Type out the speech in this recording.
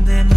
then